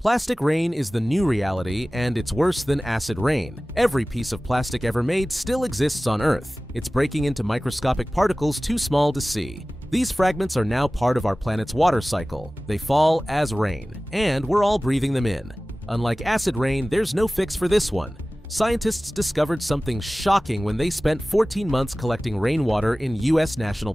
Plastic rain is the new reality, and it's worse than acid rain. Every piece of plastic ever made still exists on Earth. It's breaking into microscopic particles too small to see. These fragments are now part of our planet's water cycle. They fall as rain, and we're all breathing them in. Unlike acid rain, there's no fix for this one. Scientists discovered something shocking when they spent 14 months collecting rainwater in US national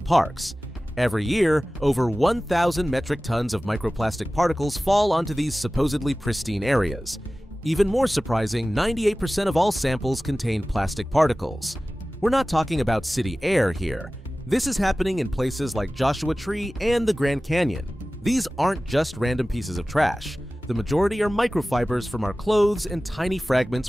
parks. Every year, over 1,000 metric tons of microplastic particles fall onto these supposedly pristine areas. Even more surprising, 98% of all samples contain plastic particles. We're not talking about city air here. This is happening in places like Joshua Tree and the Grand Canyon. These aren't just random pieces of trash. The majority are microfibers from our clothes and tiny fragments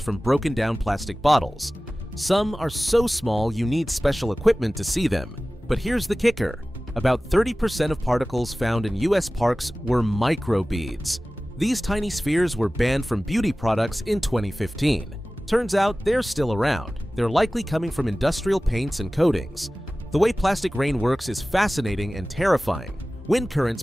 from broken down plastic bottles. Some are so small you need special equipment to see them. But here's the kicker. About 30% of particles found in US parks were microbeads. These tiny spheres were banned from beauty products in 2015. Turns out they're still around. They're likely coming from industrial paints and coatings. The way plastic rain works is fascinating and terrifying. Wind currents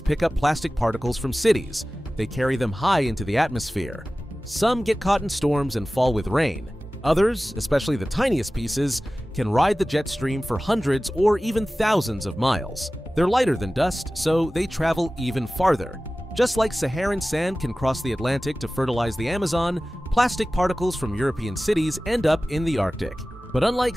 pick up plastic particles from cities. They carry them high into the atmosphere. Some get caught in storms and fall with rain. Others, especially the tiniest pieces, can ride the jet stream for hundreds or even thousands of miles. They're lighter than dust, so they travel even farther. Just like Saharan sand can cross the Atlantic to fertilize the Amazon, plastic particles from European cities end up in the Arctic. But unlike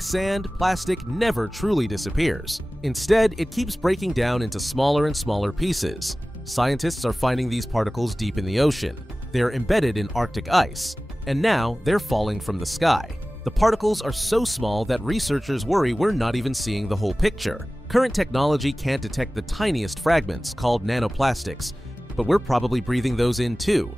sand, plastic never truly disappears. Instead, it keeps breaking down into smaller and smaller pieces. Scientists are finding these particles deep in the ocean. They're embedded in Arctic ice, and now they're falling from the sky. The particles are so small that researchers worry we're not even seeing the whole picture. Current technology can't detect the tiniest fragments, called nanoplastics, but we're probably breathing those in too.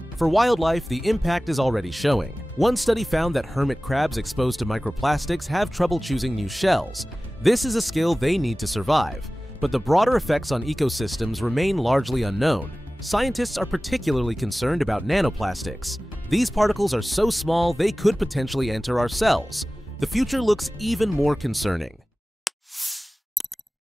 For wildlife, the impact is already showing. One study found that hermit crabs exposed to microplastics have trouble choosing new shells. This is a skill they need to survive. But the broader effects on ecosystems remain largely unknown. Scientists are particularly concerned about nanoplastics. These particles are so small they could potentially enter our cells. The future looks even more concerning.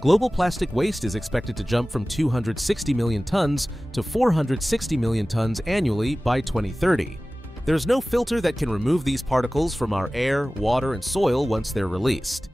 Global plastic waste is expected to jump from 260 million tons to 460 million tons annually by 2030. There's no filter that can remove these particles from our air, water, and soil once they're released.